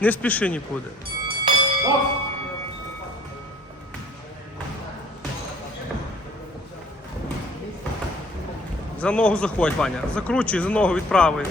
Не спіши нікуди. За ногу заходь, Ваня. Закручуй, за ногу відправи.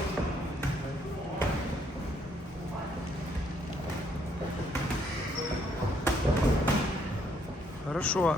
Хорошо.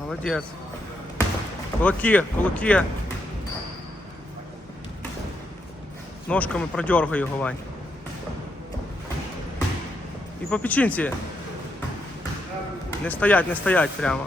Молодец. Кулаки, кулаки. Ножками продергай його, Вань. І по печінці. Не стоять, не стоять прямо.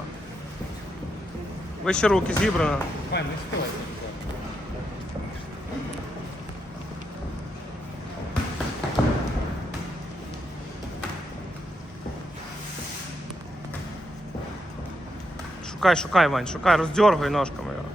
Вище руки зібрано. Вань, не стой. Шукай, шукай, Вань, шукай, роздергай ножками його.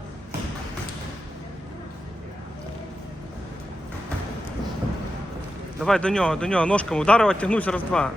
Давай до нього, до нього, ножками ударив, оттягнусь раз два.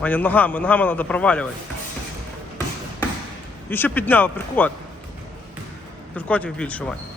Ваня, ногами, ногами треба провалювати. І ще підняв, перкот. Перкотів більше, Вань.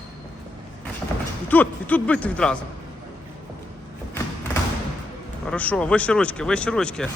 І тут, і тут бити відразу. Хорошо, вище ручки, вище ручки.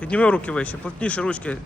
Підніми руки вище, плотніше ручки.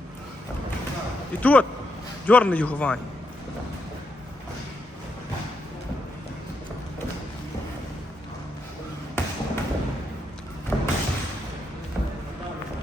І тут. Дьорни його, Вань.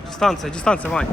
Дистанція, дистанція, Вань.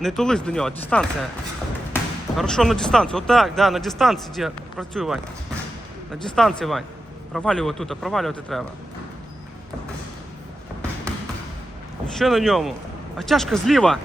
Не тулись до нього, дистанція. Хорошо на дистанцію. Отак, да, на дистанції де. Працюй, Вань. На дистанції, Вань. Провалювати тут, провалювати треба. Ще на ньому. А тяжка зліва.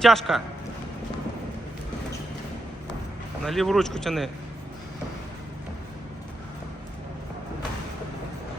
А. На ліву ручку тяни.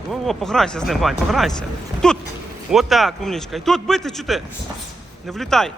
Во-во, пограйся з ним, Вань, пограйся. Тут! Отак, умничка. І тут бити чи ти? Не влітай.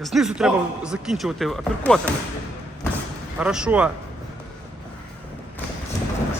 Знизу треба закінчувати апперкотами. Хорошо.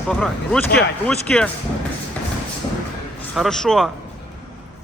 Пограй. Ручки, ручки. Хорошо.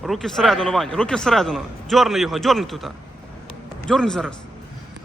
Руки всередину, Вань. Руки всередину. Дьорни його, дьорни тут. Дьорни зараз.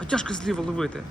А тяжко зліва ловити.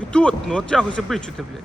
І тут, ну от тягуйся бить, ти, блядь.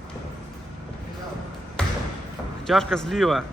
Тяжко зліва.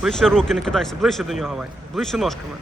Ближче руки, не кидайся, ближче до нього, Вань. Ближче ножками.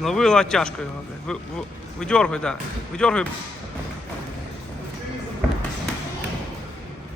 Ловила тяжко його, блядь. Ви, видергуй, да. Видергуй.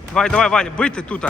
Давай, давай, Ваня, бити тут.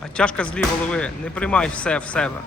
А тяжко зліва лови. Не приймай все в себе.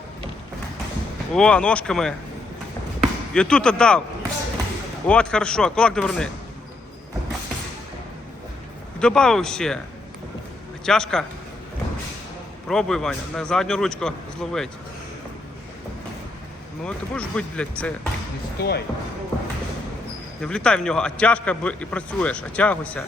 О, ножками. І тут отдав. От, хорошо. Кулак доверни. Добавив ще. А Тяжко. Пробуй, Ваня, на задню ручку зловить. Ну ти можеш бути, блядь, це. Не стой. Не влітай в нього, а тяжко і працюєш, а тягуйся.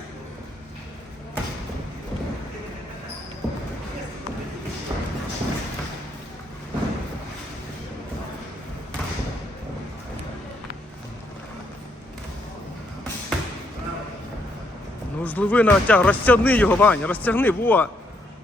Ну, на тяг, розтягни його, Ваня, розтягни, во!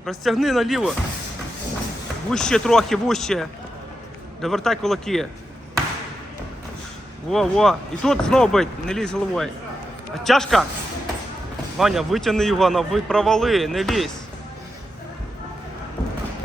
Розтягни наліво. Вуще трохи, вуще. Довертай кулаки. Во, во. І тут знову бить, не лізь головою. А тяжко. Ваня, витягни його на ви провали, не лізь.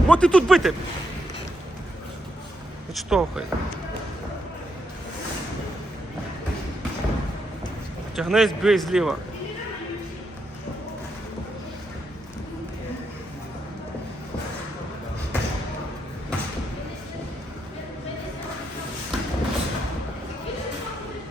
От і тут бити. Відштовхуй. Тягнись, бий зліва.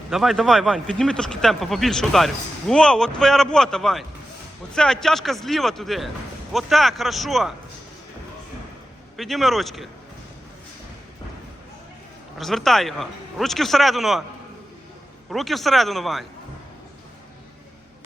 Давай, давай, Вань, підніми трошки темпо, побільше ударів. Во, от твоя робота, Вань. Оце оттяжка зліва туди. Вот так, хорошо. Підніми ручки. Розвертай його. Ручки всередину. Руки всередину, Вань.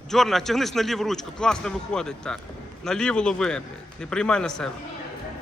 Дьорна, тягнись на ліву ручку. Класно виходить так. На ліву лови, блядь. Не приймай на себе.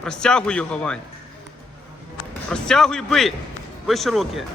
Розтягуй його, Вань. Розтягуй бий. Вище руки.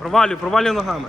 Провалюй, провалюй ногами.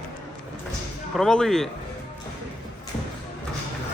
Провали.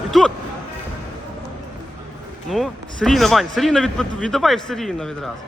І тут. Ну, серійно, Вань, серійно від, віддавай в серійно відразу.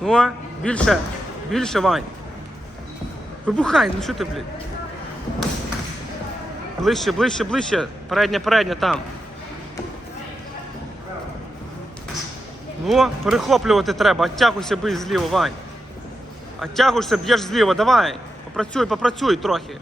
Ну, більше, більше, Вань. Вибухай, ну що ти, блядь? Ближче, ближче, ближче. Передня, передня там. Ну, перехоплювати треба, оттягуйся бий зліва, Вань. Оттягуєшся, б'єш зліва, давай. Попрацюй, попрацюй трохи.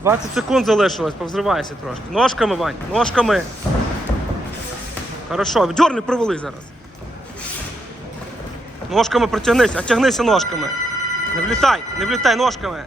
20 секунд залишилось, повзривайся трошки. Ножками, Вань, ножками. Хорошо, дьорни провали зараз. Ножками протягнись, оттягнися ножками. Не влітай, не влітай ножками.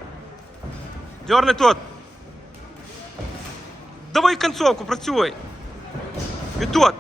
Дьорни тут. Давай концовку, працюй. І тут.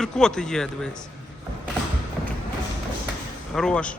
Апіркоти є, дивись. Хорош.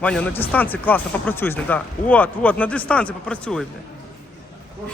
Ваня, на дистанції класно попрацюй з ним, да. От, от, на дистанції попрацюй, бля.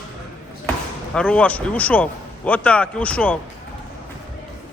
Хорош, і ушов. От так, і ушов.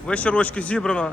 Вище ручки зібрано.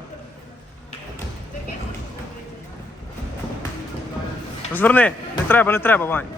Розверни, не треба, не треба, Вань.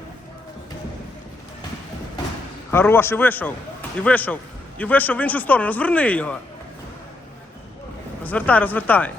Хорош, і вийшов. І вийшов. І вийшов в іншу сторону. Розверни його. Розвертай, розвертай.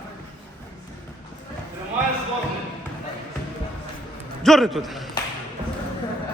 Дьорни тут.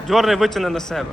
Дьорни, витягни на себе.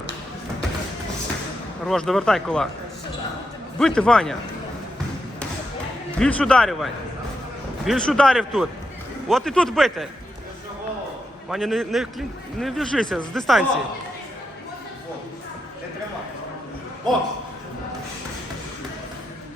Хорош, довертай кулак. Бити, Ваня. Більш ударів, Ваня. Більш ударів тут. От і тут бити. Ваня, не, не, не в'яжися з дистанції. Во, во,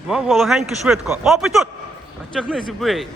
легенько, швидко. Оп, і тут! Оттягнись і бий.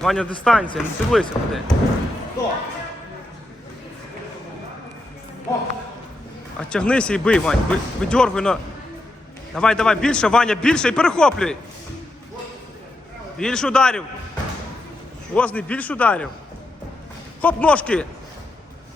Ваня, дистанція, не сідлися туди. Оттягнися і бий, Вань. Ви- Видьоргуй на. Давай, давай, більше, Ваня, більше і перехоплюй. Більше ударів. Возний, більше ударів. Хоп, ножки.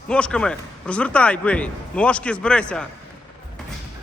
Ножками. Розвертай, бий. Ножки, зберися.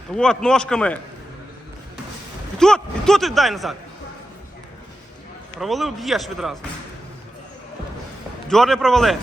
От, ножками. І тут, і тут віддай назад. Провали б'єш відразу. Дьорни провали.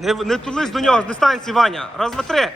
Не, не тулись до нього з дистанції, Ваня. Раз, два, три.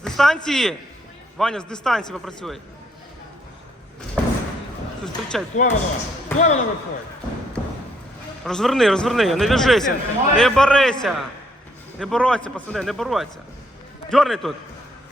З дистанції. Ваня, з дистанції попрацюй. Зустрічай. Хто воно виходить? Розверни, розверни не в'яжися. Не борися. Не бороться, пацани, не бороться. Дьорни тут.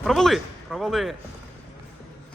Провали. Провали.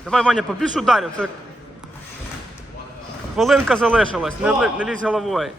Давай, Ваня, побільше ударів. Це... Хвилинка залишилась, не, не лізь головою.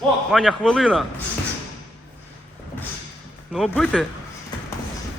Ваня, хвилина. Ну, бити.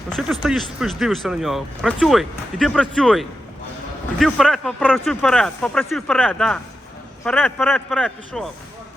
Ну що ти стоїш, спиш, дивишся на нього? Працюй! Іди працюй! Іди вперед, попрацюй вперед, попрацюй вперед, да. Вперед, вперед, вперед, пішов.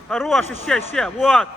Хорош, ще, ще, вот.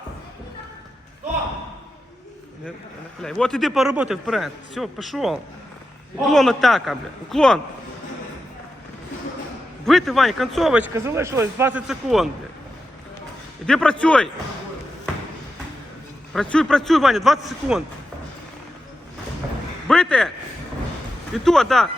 Не. Вот іди поработай вперед. Все, пішов. Уклон атака, бля. Уклон. Бити, Вань, концовочка, залишилось 20 секунд, бля. Іди працюй. Працюй, працюй, Ваня, 20 секунд. Бити. І то, да.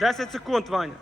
10 секунд, Ваня.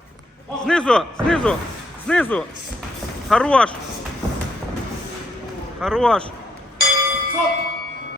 Знизу, знизу, знизу. Хорош. Хорош.